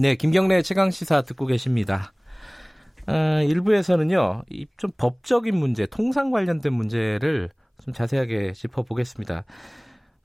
네, 김경래 최강 시사 듣고 계십니다. 어, 일부에서는요, 좀 법적인 문제, 통상 관련된 문제를 좀 자세하게 짚어보겠습니다.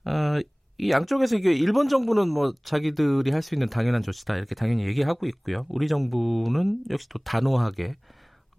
어, 이 양쪽에서 이게 일본 정부는 뭐 자기들이 할 수 있는 당연한 조치다 이렇게 당연히 얘기하고 있고요. 우리 정부는 역시 또 단호하게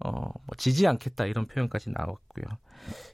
어, 뭐 지지 않겠다 이런 표현까지 나왔고요.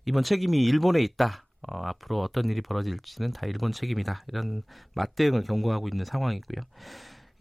이번 책임이 일본에 있다. 어, 앞으로 어떤 일이 벌어질지는 다 일본 책임이다. 이런 맞대응을 경고하고 있는 상황이고요.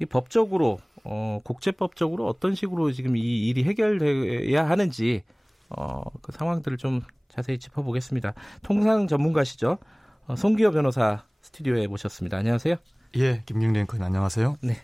이 법적으로 어, 국제법적으로 어떤 식으로 지금 이 일이 해결돼야 하는지 어, 그 상황들을 좀 자세히 짚어보겠습니다. 통상 전문가시죠? 어, 송기호 변호사 스튜디오에 모셨습니다. 안녕하세요. 예, 김경래 앵커 안녕하세요. 네.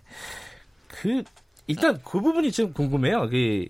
그 일단 그 부분이 지금 궁금해요. 그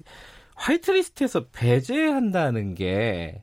화이트리스트에서 배제한다는 게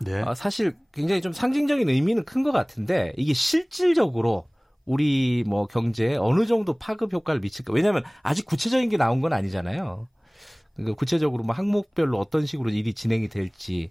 네. 어, 사실 굉장히 좀 상징적인 의미는 큰 것 같은데 이게 실질적으로 우리 뭐 경제에 어느 정도 파급 효과를 미칠까? 왜냐하면 아직 구체적인 게 나온 건 아니잖아요. 그러니까 구체적으로 뭐 항목별로 어떤 식으로 일이 진행이 될지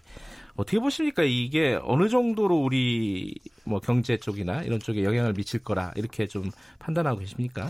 어떻게 보십니까? 이게 어느 정도로 우리 뭐 경제 쪽이나 이런 쪽에 영향을 미칠 거라 이렇게 좀 판단하고 계십니까?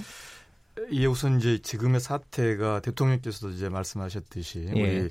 예, 우선 이제 지금의 사태가 대통령께서도 이제 말씀하셨듯이 예. 우리 아,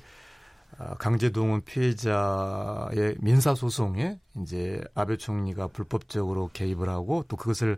강제동원 피해자의 민사 소송에 이제 아베 총리가 불법적으로 개입을 하고 또 그것을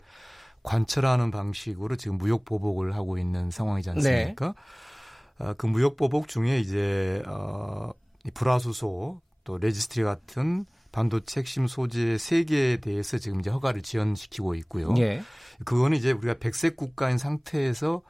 관철하는 방식으로 지금 무역 보복을 하고 있는 상황이지 않습니까? 네. 아, 그 무역 보복 중에 이제 어, 불화수소 또 resist 같은 반도체 핵심 소재 세 개에 대해서 지금 이제 허가를 지연시키고 있고요. 예. 그거는 이제 우리가 백색 국가인 상태에서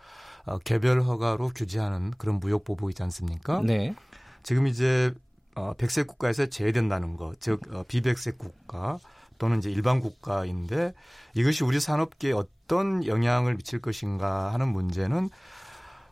어, 개별 허가로 규제하는 그런 무역 보복이지 않습니까? 네. 지금 이제 어, 백색 국가에서 제외된다는 것, 즉 어, 비백색 국가 또는 이제 일반 국가인데 이것이 우리 산업계에 어떤 영향을 미칠 것인가 하는 문제는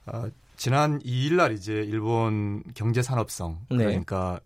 어, 지난 2일 날 이제 일본 경제산업성 네. 그러니까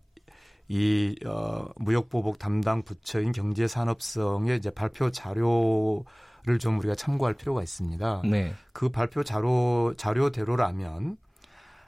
이 어, 무역보복 담당 부처인 경제산업성의 이제 발표 자료를 좀 우리가 참고할 필요가 있습니다. 네. 그 발표 자료 자료대로라면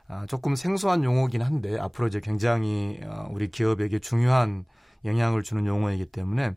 아, 조금 생소한 용어긴 한데 앞으로 이제 굉장히 어, 우리 기업에게 중요한 영향을 주는 용어이기 때문에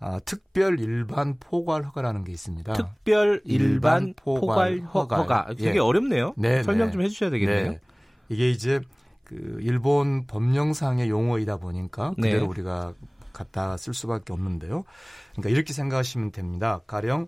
아, 특별 일반 포괄 허가라는 게 있습니다. 특별 일반, 일반 포괄, 허가. 허가. 되게 예. 어렵네요. 네, 설명 네. 좀 해주셔야 되겠네요. 네. 이게 이제 그 일본 법령상의 용어이다 보니까 네. 그대로 네. 우리가 갖다 쓸 수밖에 없는데요. 그러니까 이렇게 생각하시면 됩니다. 가령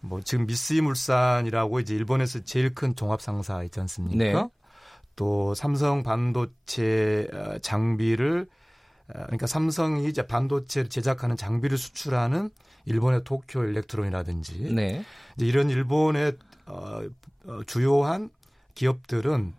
뭐 지금 미쓰이 물산이라고 이제 일본에서 제일 큰 종합 상사 있지 않습니까? 네. 또 삼성 반도체 어, 장비를 어, 그러니까 삼성이 이제 반도체를 제작하는 장비를 수출하는 일본의 도쿄 일렉트론이라든지 네. 이제 이런 일본의 어, 어, 주요한 기업들은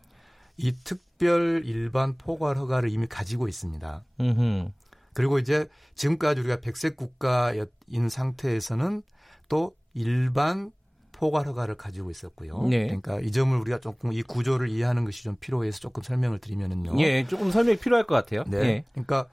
이 특별 일반 포괄 허가를 이미 가지고 있습니다. 음흠. 그리고 이제 지금까지 우리가 백색 국가인 상태에서는 또 일반 포괄 허가를 가지고 있었고요. 네. 그러니까 이 점을 우리가 조금 이 구조를 이해하는 것이 좀 필요해서 조금 설명을 드리면은요. 예, 조금 설명이 필요할 것 같아요. 네. 예. 그러니까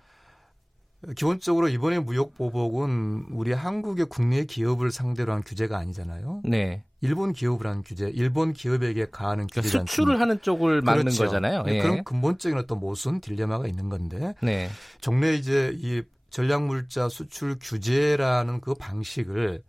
기본적으로 이번에 무역 보복은 우리 한국의 국내 기업을 상대로 한 규제가 아니잖아요. 네. 일본 기업을 한 규제, 일본 기업에게 가하는 규제. 그러니까 수출을 하는 쪽을 막는 그렇죠. 거잖아요. 네, 예. 그런 근본적인 어떤 모순 딜레마가 있는 건데. 네. 정례 이제 이 전략물자 수출 규제라는 그 방식을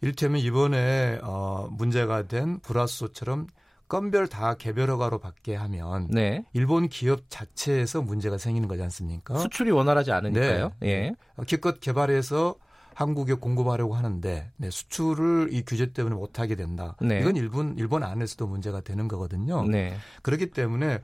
이를테면 이번에 어 문제가 된 불화수소처럼 건별 다 개별 허가로 받게 하면 네. 일본 기업 자체에서 문제가 생기는 거지 않습니까? 수출이 원활하지 않으니까요. 네. 예. 기껏 개발해서 한국에 공급하려고 하는데 네, 수출을 이 규제 때문에 못하게 된다. 네. 이건 일본 일본 안에서도 문제가 되는 거거든요. 네. 그렇기 때문에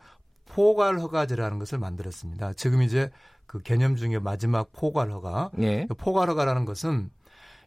포괄 허가제라는 것을 만들었습니다. 지금 이제 그 개념 중에 마지막 포괄 허가. 네. 포괄 허가라는 것은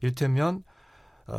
일테면 어,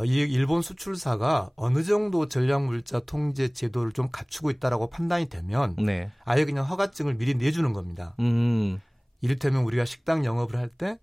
이 일본 수출사가 어느 정도 전략물자 통제 제도를 좀 갖추고 있다라고 판단이 되면 네. 아예 그냥 허가증을 미리 내주는 겁니다. 음. 이를테면 우리가 식당 영업을 할때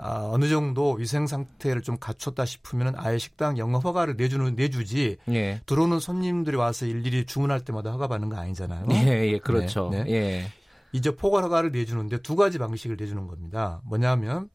아, 어느 정도 위생 상태를 좀 갖췄다 싶으면 아예 식당 영업 허가를 내주는 내주지 예. 들어오는 손님들이 와서 일일이 주문할 때마다 허가 받는 거 아니잖아요. 예, 예 그렇죠. 네, 네. 예. 이제 포괄 허가를 내주는데 두 가지 방식을 내주는 겁니다. 뭐냐면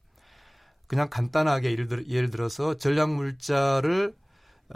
그냥 간단하게 예를, 들, 예를 들어서 전략물자를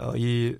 어, 이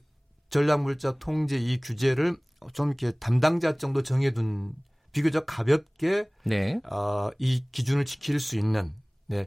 전략물자 통제 이 규제를 좀 이렇게 담당자 정도 정해둔 비교적 가볍게 네. 어, 이 기준을 지킬 수 있는 네,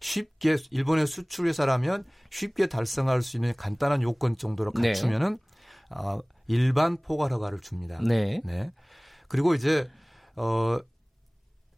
쉽게 일본의 수출 회사라면 쉽게 달성할 수 있는 간단한 요건 정도로 네. 갖추면은 네. 어, 일반 포괄 허가를 줍니다. 네. 네. 그리고 이제 어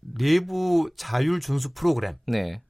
내부 자율 준수 프로그램. 네.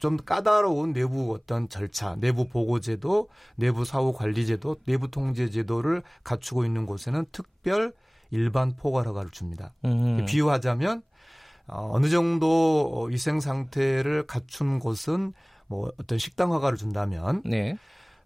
좀 까다로운 내부 어떤 절차, 내부 보고제도, 내부 사후 관리제도, 내부 통제제도를 갖추고 있는 곳에는 특별 일반 포괄 허가를 줍니다. 음. 비유하자면 어, 어느 정도 위생 상태를 갖춘 곳은 뭐 어떤 식당 허가를 준다면 네.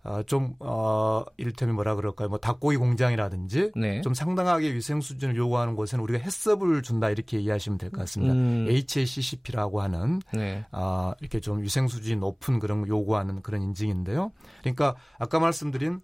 어, 좀, 어, 이를테면 뭐라 그럴까요? 뭐 닭고기 공장이라든지 네. 좀 상당하게 위생 수준을 요구하는 곳에는 우리가 햇섭을 준다 이렇게 이해하시면 될 것 같습니다. 음. HACCP라고 하는 네. 어, 이렇게 좀 위생 수준이 높은 그런 걸 요구하는 그런 인증인데요. 그러니까 아까 말씀드린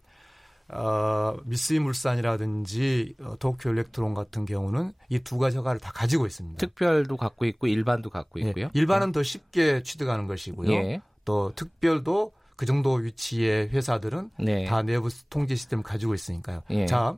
어, 미쓰이 물산이라든지 어, 도쿄 일렉트론 같은 경우는 이 두 가지 허가를 다 가지고 있습니다. 특별도 갖고 있고 일반도 갖고 예, 있고요. 예, 일반은 네. 더 쉽게 취득하는 것이고요. 예. 또 특별도 그 정도 위치의 회사들은 네. 다 내부 통제 시스템을 가지고 있으니까요. 예. 자,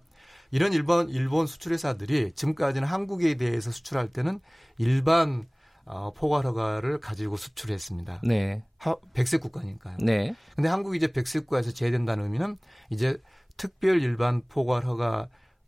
이런 일본 일본 수출 회사들이 지금까지는 한국에 대해서 수출할 때는 일반 어, 포괄 허가를 가지고 수출했습니다. 네. 하, 백색 국가니까요. 네. 근데 한국이 이제 백색 국가에서 제외된다는 의미는 이제 특별 일반 포괄 허가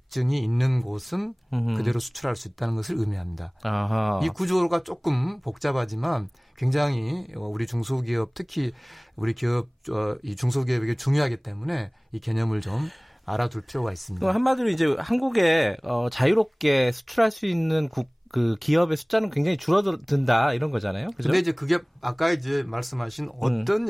증이 있는 곳은 음흠. 그대로 수출할 수 있다는 것을 의미합니다. 아하. 이 구조가 조금 복잡하지만 굉장히 어, 우리 중소기업 특히 우리 기업 어, 이 중소기업에게 중요하기 때문에 이 개념을 좀 알아둘 필요가 있습니다. 한마디로 이제 한국에 어, 자유롭게 수출할 수 있는 국, 그 기업의 숫자는 굉장히 줄어든다 이런 거잖아요. 그죠? 근데 이제 그게 아까 이제 말씀하신 어떤 음.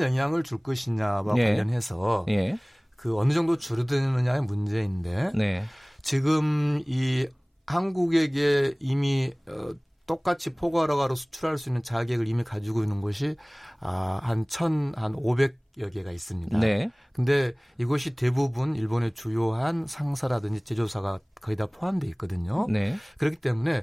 영향을 줄 것이냐와 예. 관련해서 예. 그 어느 정도 줄어드느냐의 문제인데 네. 지금 이 한국에게 이미 어, 똑같이 포괄허가로 수출할 수 있는 자격을 이미 가지고 있는 곳이 아, 한 천, 한 오백 여 개가 있습니다. 네. 근데 이것이 대부분 일본의 주요한 상사라든지 제조사가 거의 다 포함되어 있거든요. 네. 그렇기 때문에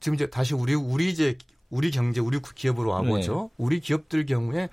지금 이제 다시 우리, 우리 이제 우리 경제, 우리 기업으로 와보죠. 네. 우리 기업들 경우에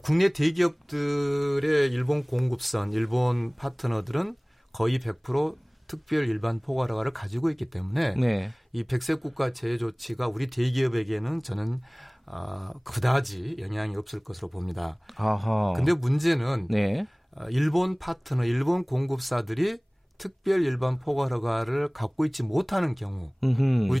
국내 대기업들의 일본 공급선, 일본 파트너들은 거의 100% 특별 일반 포괄허가를 가지고 있기 때문에 네. 이 백색 국가 제외 조치가 우리 대기업에게는 저는 아, 그다지 영향이 없을 것으로 봅니다. 아하. 근데 문제는 네. 어, 일본 파트너, 일본 공급사들이 특별 일반 포괄허가를 갖고 있지 못하는 경우, 음흠. 우리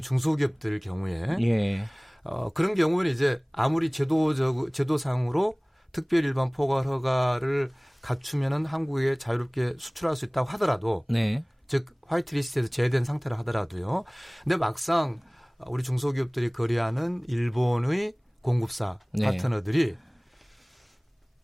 중소기업들 경우에 예. 어, 그런 경우는 이제 아무리 제도적 제도상으로 특별 일반 포괄 허가를 갖추면은 한국에 자유롭게 수출할 수 있다고 하더라도 네. 즉 화이트리스트에서 제외된 상태라 하더라도요. 근데 막상 우리 중소기업들이 거래하는 일본의 공급사 네. 파트너들이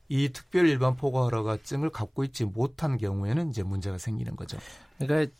이 특별 일반 포괄 허가증을 갖고 있지 못한 경우에는 이제 문제가 생기는 거죠. 그러니까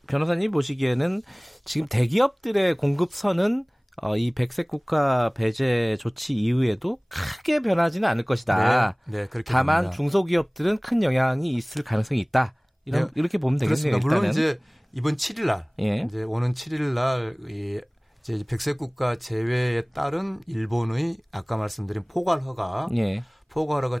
변호사님 보시기에는 지금 대기업들의 공급선은 어, 이 백색 국가 배제 조치 이후에도 크게 변하지는 않을 것이다. 네, 네 그렇게 다만 됩니다. 중소기업들은 큰 영향이 있을 가능성이 있다. 이런, 네. 이렇게 보면 되겠네요. 그렇습니다. 물론 이제 이번 7일 날 예. 이제 오는 7일 날 이 이제 백색 국가 제외에 따른 일본의 아까 말씀드린 포괄 허가 예. 포괄 허가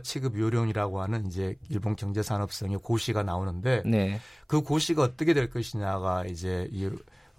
취급 요령이라고 하는 이제 일본 경제산업성의 고시가 나오는데 네. 그 고시가 어떻게 될 것이냐가 이제 이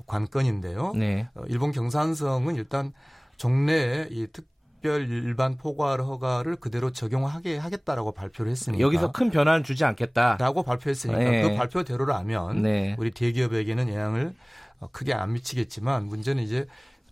관건인데요. 네. 어, 일본 경산성은 일단 종래에 이 특, 특별 일반 포괄 허가를 그대로 적용하게 하겠다라고 발표를 했으니까 여기서 큰 변화는 주지 않겠다라고 발표했으니까 네. 그 발표대로라면 네. 우리 대기업에게는 영향을 어, 크게 안 미치겠지만 문제는 이제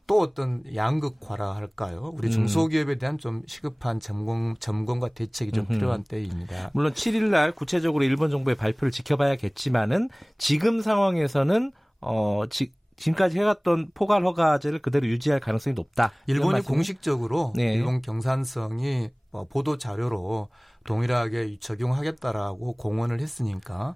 또 어떤 양극화라 할까요? 우리 음. 중소기업에 대한 좀 시급한 점검, 점검과 대책이 좀. 필요한 때입니다. 물론 7일 날 구체적으로 일본 정부의 발표를 지켜봐야겠지만은 지금 상황에서는 어, 지, 지금까지 해왔던 포괄 허가제를 그대로 유지할 가능성이 높다. 일본이 공식적으로 네. 일본 경산성이 뭐 보도 자료로 동일하게 적용하겠다라고 공언을 했으니까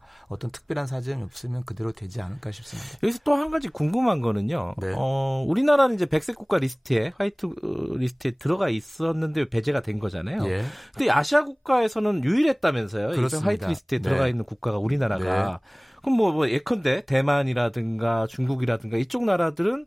어떤 특별한 사정이 없으면 그대로 되지 않을까 싶습니다. 여기서 또 한 가지 궁금한 거는요. 네. 어, 우리나라는 이제 백색 국가 리스트에 화이트 어, 리스트에 들어가 있었는데 배제가 된 거잖아요. 예. 근데 아시아 국가에서는 유일했다면서요. 그렇습니다. 화이트 리스트에 네. 들어가 있는 국가가 우리나라가. 네. 그럼 뭐, 뭐 예컨대 대만이라든가 중국이라든가 이쪽 나라들은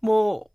뭐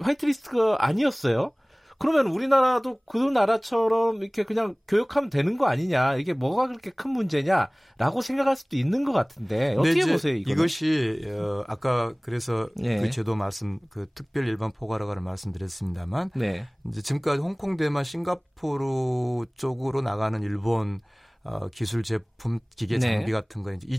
화이트 리스트가 아니었어요. 그러면 우리나라도 그 나라처럼 이렇게 그냥 교육하면 되는 거 아니냐 이게 뭐가 그렇게 큰 문제냐라고 생각할 수도 있는 것 같은데 어떻게 보세요 이거는? 이것이 어, 아까 그래서 네. 그 제도 말씀 그 특별 일반 포괄허가를 말씀드렸습니다만 네. 이제 지금까지 홍콩 대만 싱가포르 쪽으로 나가는 일본 어, 기술 제품, 기계 네. 장비 네. 같은 거 이제 이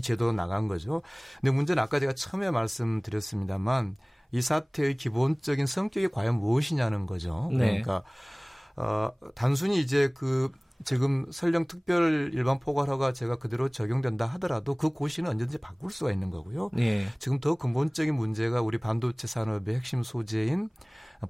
제도로 나간 거죠. 근데 문제는 아까 제가 처음에 말씀드렸습니다만 이 사태의 기본적인 성격이 과연 무엇이냐는 거죠. 네. 그러니까 어, 단순히 이제 그 지금 설령 특별 일반 포괄허가 제가 그대로 적용된다 하더라도 그 고시는 언제든지 바꿀 수가 있는 거고요. 네. 지금 더 근본적인 문제가 우리 반도체 산업의 핵심 소재인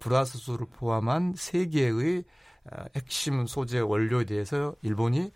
불화수소를 포함한 세 개의 어, 핵심 소재 원료에 대해서 일본이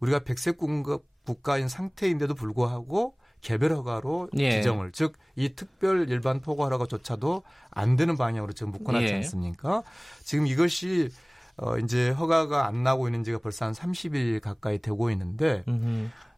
우리가 백색 공급 국가인 상태인데도 불구하고 개별 허가로 예. 지정을 즉 이 특별 일반 포괄 허가조차도 안 되는 방향으로 지금 묶어놨지 예. 않습니까? 지금 이것이 어 이제 허가가 안 나고 있는 지가 벌써 한 30일 가까이 되고 있는데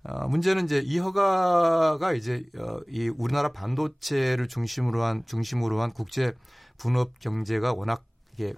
어 문제는 이제 이 허가가 이제 어 이 우리나라 반도체를 중심으로 한 중심으로 한 국제 분업 경제가 워낙 이게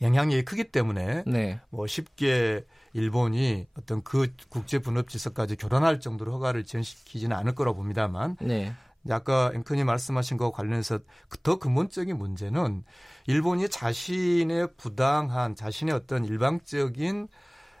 영향력이 크기 때문에 네. 뭐 쉽게 일본이 어떤 그 국제 분업 지서까지 결혼할 정도로 허가를 지원시키지는 않을 거라고 봅니다만 네. 아까 앵커님 말씀하신 거 관련해서 더 근본적인 문제는 일본이 자신의 부당한 자신의 어떤 일방적인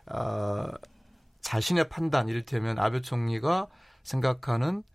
어, 자신의 판단 이를테면 아베 총리가 생각하는 아,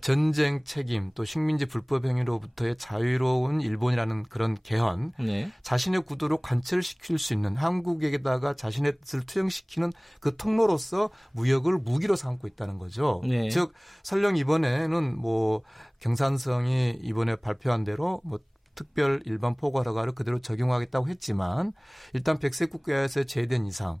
전쟁 책임 또 식민지 불법 행위로부터의 자유로운 일본이라는 그런 개헌 네. 자신의 구도로 관철시킬 수 있는 한국에게다가 자신의 뜻을 투영시키는 그 통로로서 무역을 무기로 삼고 있다는 거죠. 네. 즉 설령 이번에는 뭐 경산성이 이번에 발표한 대로 뭐 특별 일반 포괄 허가를 그대로 적용하겠다고 했지만 일단 백색 국가에서 제외된 이상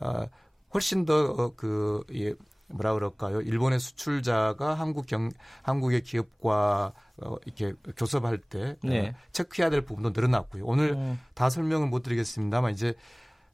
어, 훨씬 더그 어, 예, 뭐라 그럴까요? 일본의 수출자가 한국 경 한국의 기업과 어, 이렇게 교섭할 때 어, 네. 어, 체크해야 될 부분도 늘어났고요. 오늘 음. 다 설명을 못 드리겠습니다만 이제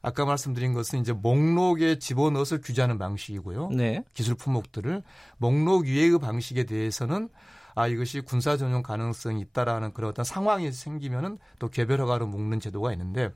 아까 말씀드린 것은 이제 목록에 집어넣어서 규제하는 방식이고요. 네. 기술 품목들을 목록 위의 방식에 대해서는 아 이것이 군사 전용 가능성이 있다라는 그런 어떤 상황이 생기면은 또 개별 허가로 묶는 제도가 있는데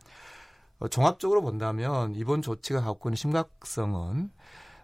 어, 종합적으로 본다면 이번 조치가 갖고 있는 심각성은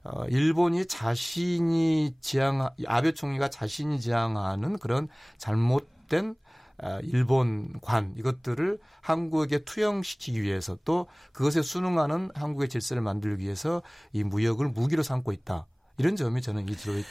어, 일본이 자신이 지향 아베 총리가 자신이 지향하는 그런 잘못된 어, 일본관 이것들을 한국에 투영시키기 위해서 또 그것에 순응하는 한국의 질서를 만들기 위해서 이 무역을 무기로 삼고 있다. 이런 점이 저는 이 지도의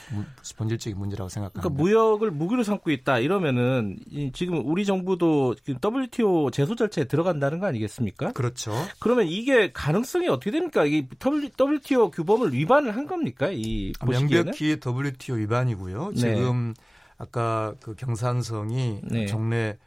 본질적인 문제라고 생각합니다. 그러니까 무역을 무기로 삼고 있다 이러면은 지금 우리 정부도 WTO 제소 절차에 들어간다는 거 아니겠습니까? 그렇죠. 그러면 이게 가능성이 어떻게 됩니까? 이 WTO 규범을 위반을 한 겁니까? 이 보시기에는? 명백히 WTO 위반이고요. 네. 지금 아까 그 경산성이 네. 정례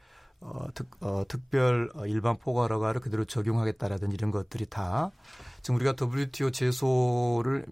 어, 특, 어, 특별 어, 일반 포괄허가를 그대로 적용하겠다라든지 이런 것들이 다 지금 우리가 WTO 제소를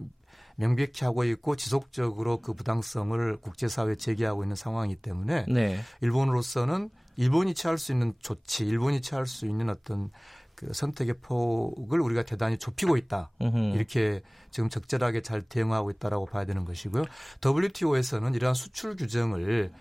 명백히 하고 있고 지속적으로 그 부당성을 국제사회에 제기하고 있는 상황이기 때문에 네. 일본으로서는 일본이 취할 수 있는 조치, 일본이 취할 수 있는 어떤 그 선택의 폭을 우리가 대단히 좁히고 있다. 으흠. 이렇게 지금 적절하게 잘 대응하고 있다라고 봐야 되는 것이고요. WTO에서는 이러한 수출 규정을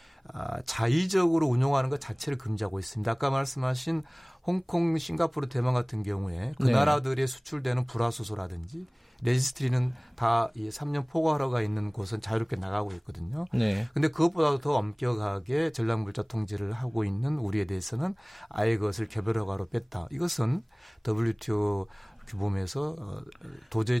아, 자의적으로 운용하는 것 자체를 금지하고 있습니다. 아까 말씀하신 홍콩, 싱가포르, 대만 같은 경우에 그 네. 나라들의 수출되는 불화수소라든지 레지스트리는 다 이 3년 포괄허가 있는 곳은 자유롭게 나가고 있거든요. 네. 근데 그것보다도 더 엄격하게 전략물자 통제를 하고 있는 우리에 대해서는 아예 그것을 개별허가로 뺐다. 이것은 WTO 규범에서 어, 도저히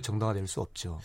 정당화될 수 없죠.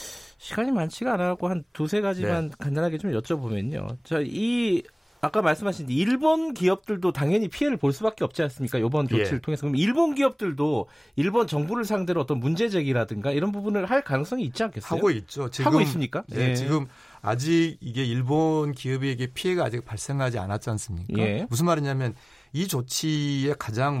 시간이 많지가 않아갖고 한 두세 가지만 네. 간단하게 좀 여쭤보면요. 자, 이 아까 말씀하신 일본 기업들도 당연히 피해를 볼 수밖에 없지 않습니까? 이번 조치를 예. 통해서 그럼 일본 기업들도 일본 정부를 상대로 어떤 문제 제기라든가 이런 부분을 할 가능성이 있지 않겠어요? 하고 있죠. 지금, 하고 있습니까? 네, 예. 지금 아직 이게 일본 기업에게 피해가 아직 발생하지 않았지 않습니까? 예. 무슨 말이냐면 이 조치의 가장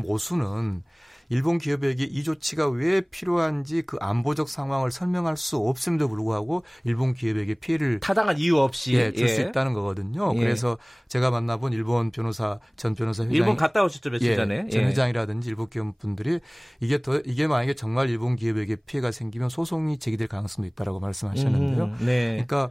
모순은 일본 기업에게 이 조치가 왜 필요한지 그 안보적 상황을 설명할 수 없음에도 불구하고 일본 기업에게 피해를 타당한 이유 없이 예, 줄수 예. 있다는 거거든요. 예. 그래서 제가 만나본 일본 변호사 전 변호사 회장 일본 갔다 오셨죠 며칠 예, 전에 전 예. 회장이라든지 일본 기업 분들이 이게 더 이게 만약에 정말 일본 기업에게 피해가 생기면 소송이 제기될 가능성도 있다라고 말씀하셨는데요. 음, 네. 그러니까 어,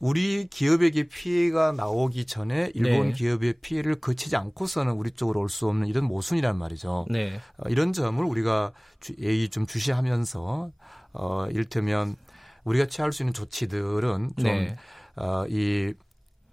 우리 기업에게 피해가 나오기 전에 일본 네. 기업의 피해를 거치지 않고서는 우리 쪽으로 올 수 없는 이런 모순이란 말이죠. 네. 어, 이런 점을 우리가 예의 좀 주시하면서 어, 이를테면 우리가 취할 수 있는 조치들은 좀 네. 어, 이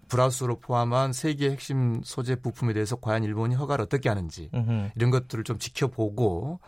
브라우스로 포함한 세계 핵심 소재 부품에 대해서 과연 일본이 허가를 어떻게 하는지 으흠. 이런 것들을 좀 지켜보고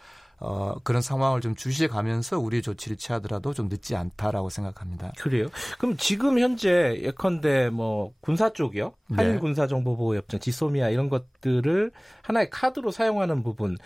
어, 그런 상황을 좀 주시해 가면서 우리의 조치를 취하더라도 좀 늦지 않다라고 생각합니다. 그래요? 그럼 지금 현재 예컨대 뭐 군사 쪽이요? 한일 네. 군사 정보 보호 협정, 지소미아 이런 것들을 하나의 카드로 사용하는 부분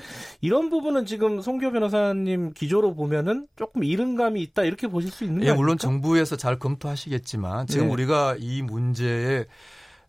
이런 부분은 지금 송교 변호사님 기조로 보면은 조금 이른감이 있다 이렇게 보실 수 있는 거예요? 예, 물론 정부에서 잘 검토하시겠지만 지금 네. 우리가 이 문제에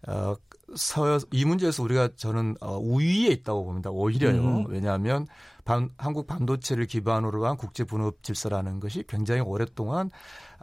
어, 서, 이 문제에서 우리가 저는 어, 우위에 있다고 봅니다. 오히려요. 음. 왜냐하면 반, 한국 반도체를 기반으로 한 국제 분업 질서라는 것이 굉장히 오랫동안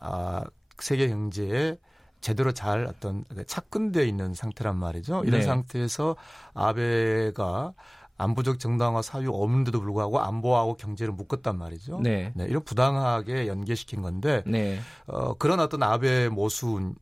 아, 세계 경제에 제대로 잘 어떤 착근되어 있는 상태란 말이죠. 이런 네. 상태에서 아베가 안보적 정당화 사유 없는데도 불구하고 안보하고 경제를 묶었단 말이죠. 네. 네 이런 부당하게 연계시킨 건데 네. 어, 그런 어떤 아베 모순이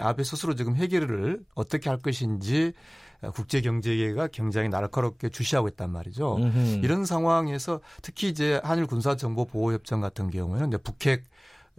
아베 스스로 지금 해결을 어떻게 할 것인지 국제 경제계가 굉장히 날카롭게 주시하고 있단 말이죠. 음흠. 이런 상황에서 특히 이제 한일 군사 정보 보호 협정 같은 경우에는 이제 북핵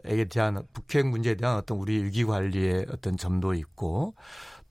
에 대한 북핵 문제에 대한 어떤 우리 위기 관리의 어떤 점도 있고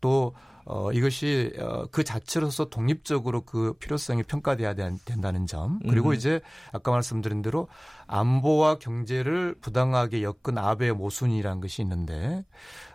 또 어, 이것이 어, 그 자체로서 독립적으로 그 필요성이 평가돼야 된다는 점 그리고 음. 이제 아까 말씀드린 대로 안보와 경제를 부당하게 엮은 아베의 모순이라는 것이 있는데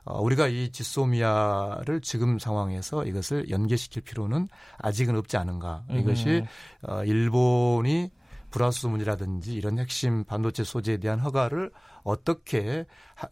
어, 우리가 이 지소미아를 지금 상황에서 이것을 연계시킬 필요는 아직은 없지 않은가 이것이 음. 어, 일본이 불화수 문이라든지 이런 핵심 반도체 소재에 대한 허가를 어떻게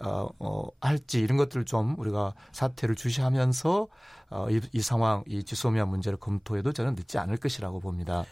어, 어, 할지 이런 것들을 좀 우리가 사태를 주시하면서 어, 이, 이 상황, 이 지소미아 문제를 검토해도 저는 늦지 않을 것이라고 봅니다.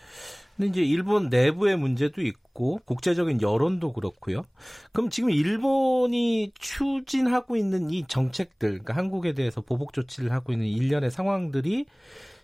근데 이제 일본 내부의 문제도 있고 국제적인 여론도 그렇고요. 그럼 지금 일본이 추진하고 있는 이 정책들, 그러니까 한국에 대해서 보복 조치를 하고 있는 일련의 상황들이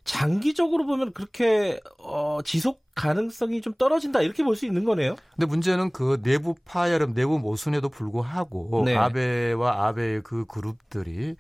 장기적으로 보면 그렇게 어, 지속 가능성이 좀 떨어진다 이렇게 볼 수 있는 거네요. 근데 문제는 그 내부 파열음, 내부 모순에도 불구하고 네. 아베와 아베의 그 그룹들이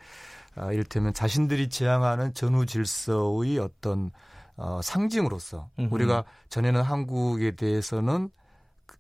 아, 이를테면 자신들이 지향하는 전후 질서의 어떤 어, 상징으로서 음흠. 우리가 전에는 한국에 대해서는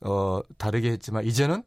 어, 다르게 했지만 이제는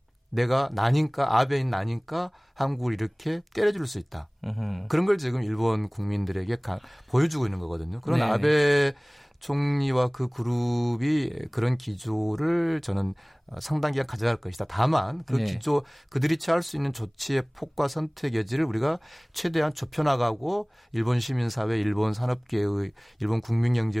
내가 나니까 아베인 나니까 한국을 이렇게 때려줄 수 있다. 으흠. 그런 걸 지금 일본 국민들에게 가, 보여주고 있는 거거든요. 그런 네. 아베 총리와 그 그룹이 그런 기조를 저는 상당 기간 가져갈 것이다. 다만 그 네. 기조 그들이 취할 수 있는 조치의 폭과 선택 여지를 우리가 최대한 좁혀 나가고 일본 시민 사회, 일본 산업계의 일본 국민 경제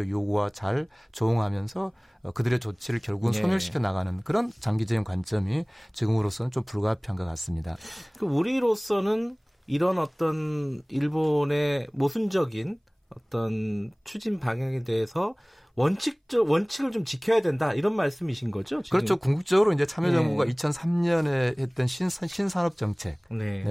요구와 잘 조응하면서 그들의 조치를 결국은 네. 소멸시켜 나가는 그런 장기적인 관점이 지금으로서는 좀 불가피한 것 같습니다. 그 우리로서는 이런 어떤 일본의 모순적인 어떤 추진 방향에 대해서 원칙적 원칙을 좀 지켜야 된다 이런 말씀이신 거죠? 지금? 그렇죠. 궁극적으로 이제 참여정부가 네. 2003년에 했던 신산, 신산업 정책, 네. 네,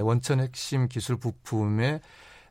원천 핵심 기술 부품의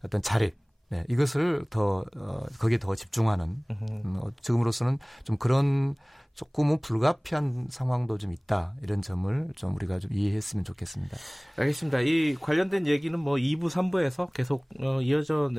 어떤 자립, 네, 이것을 더 어, 거기에 더 집중하는 음, 어, 지금으로서는 좀 그런 조금은 불가피한 상황도 좀 있다 이런 점을 좀 우리가 좀 이해했으면 좋겠습니다. 알겠습니다. 이 관련된 얘기는 뭐 2부, 3부에서 계속 어, 이어져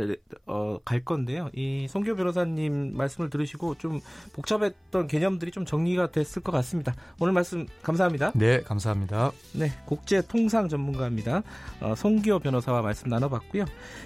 어, 갈 건데요. 이 송교 변호사님 말씀을 들으시고 좀 복잡했던 개념들이 좀 정리가 됐을 것 같습니다. 오늘 말씀 감사합니다. 네, 감사합니다. 네, 국제 통상 전문가입니다. 어, 송교 변호사와 말씀 나눠봤고요.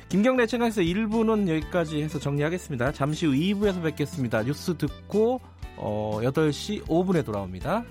김경래 채널에서 1부는 여기까지 해서 정리하겠습니다. 잠시 후 2부에서 뵙겠습니다. 뉴스 듣고 어, 8시 5분에 돌아옵니다.